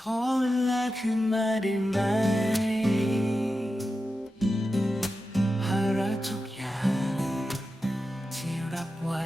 ขอเวลาคืนมาได้ไหมภาระทุกอย่าง ที่รับไว้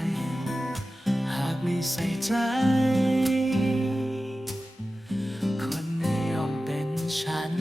หากไม่ใส่ใจ คนไม่ยอมเป็นฉัน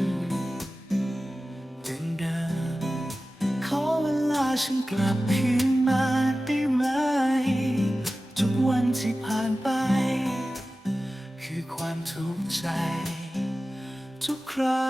เป็นเดิมขอเวลาฉันกลับคืนมาได้ไหม ทุกวันที่ผ่านไป คือความทุกข์ใจ ทุกครา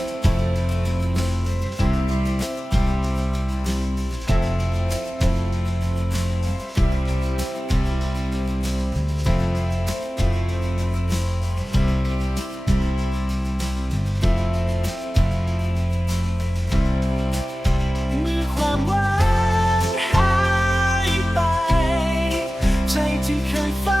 find